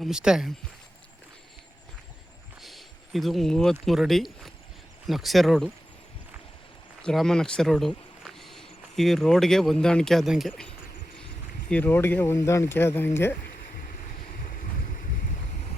ನಮಸ್ತೆ. ಇದು ಮೂವತ್ತ್ಮೂರು ಅಡಿ ರೋಡು, ಗ್ರಾಮ ನಕ್ಷೆ ರೋಡು. ಈ ರೋಡ್ಗೆ ಹೊಂದಾಣಿಕೆ ಆದಂಗೆ, ಈ ರೋಡ್ಗೆ ಹೊಂದಾಣಿಕೆ ಆದಂಗೆ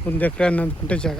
ಒಂದು ಎಕರೆ ಹನ್ನೊಂದು ಕುಂಟೆ ಜಾಗ.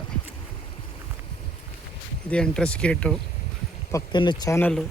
ಇದು ಎಂಟ್ರೆನ್ಸ್ ಗೇಟು ಪಕ್ಕದಲ್ಲಿ ಚಾನಲ್ಲು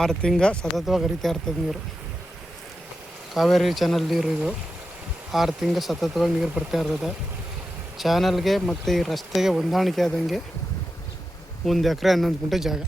ಆರು ತಿಂಗ ಸತತವಾಗಿ ಹರಿತಾ ಇರ್ತದೆ ನೀರು. ಕಾವೇರಿ ಚಾನಲ್ ನೀರು ಇದು. ಆರು ತಿಂಗಳು ಸತತವಾಗಿ ನೀರು ಬರ್ತಾ ಇರ್ತದೆ ಚಾನಲ್ಗೆ ಮತ್ತು ಈ ರಸ್ತೆಗೆ ಹೊಂದಾಣಿಕೆ ಆದಂಗೆ ಒಂದು ಎಕರೆ ಹನ್ನೊಂದು ಗುಂಟೆ ಜಾಗ.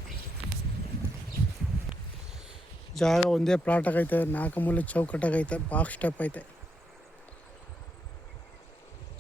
ಜಾಗ ಒಂದೇ ಪ್ಲಾಟಾಗೈತೆ ನಾಲ್ಕು ಮೂಲೆ ಚೌಕಟ್ಟಾಗೈತೆ ಬಾಕ್ಸ್ ಸ್ಟೆಪ್ ಐತೆ.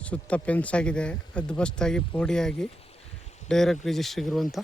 ಸುತ್ತ ಪೆನ್ಸ್ ಆಗಿದೆ ಅದ್ಬಸ್ತಾಗಿ ಪೋಡಿಯಾಗಿ ಡೈರೆಕ್ಟ್ ರಿಜಿಸ್ಟ್ರಿಗಿರುವಂಥ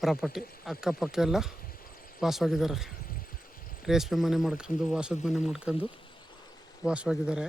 ಪ್ರಾಪರ್ಟಿ ಅಕ್ಕಪಕ್ಕ ಎಲ್ಲ ವಾಸವಾಗಿದ್ದಾರೆ. ರೇಷ್ಮೆ ಮನೆ ಮಾಡ್ಕೊಂಡು, ವಾಸದ ಮನೆ ಮಾಡ್ಕೊಂಡು ವಾಸವಾಗಿದ್ದಾರೆ.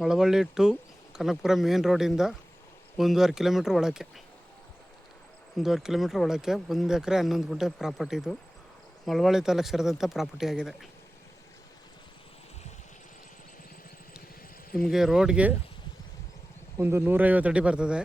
ಮಳವಳ್ಳಿ ಟು ಕನಕಪುರ ಮೇನ್ ರೋಡಿಂದ ಒಂದೂವರೆ ಕಿಲೋಮೀಟ್ರ್ ಒಳಕ್ಕೆ. ಒಂದೂವರೆ ಕಿಲೋಮೀಟ್ರ್ ಒಳಕ್ಕೆ ಒಂದು ಎಕರೆ ಹನ್ನೊಂದು ಗುಂಟೆ ಪ್ರಾಪರ್ಟಿ ಇದು. ಮಳವಳ್ಳಿ ತಾಲೂಕು ಸೇರಿದಂಥ ಪ್ರಾಪರ್ಟಿ ಆಗಿದೆ. ನಿಮಗೆ ರೋಡ್ಗೆ ಒಂದು ನೂರೈವತ್ತು ಅಡಿ ಬರ್ತದೆ.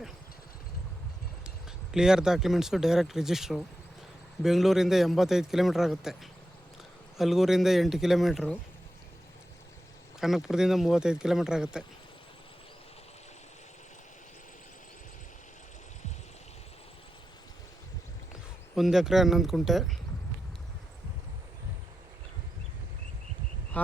Clear documents, direct register. ಬೆಂಗಳೂರಿಂದ ಎಂಬತ್ತೈದು ಕಿಲೋಮೀಟ್ರ್ ಆಗುತ್ತೆ. ಅಲ್ಗೂರಿಂದ ಎಂಟು ಕಿಲೋಮೀಟ್ರು. ಕನಕಪುರದಿಂದ ಮೂವತ್ತೈದು ಕಿಲೋಮೀಟ್ರ್ ಆಗುತ್ತೆ. ಒಂದು ಎಕರೆ ಹನ್ನೊಂದು ಕುಂಟೆ.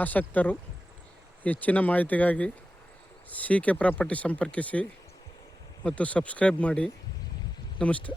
ಆಸಕ್ತರು ಹೆಚ್ಚಿನ ಮಾಹಿತಿಗಾಗಿ ಸಿ ಕೆ ಪ್ರಾಪರ್ಟಿ ಸಂಪರ್ಕಿಸಿ ಮತ್ತು ಸಬ್ಸ್ಕ್ರೈಬ್ ಮಾಡಿ. ನಮಸ್ತೆ.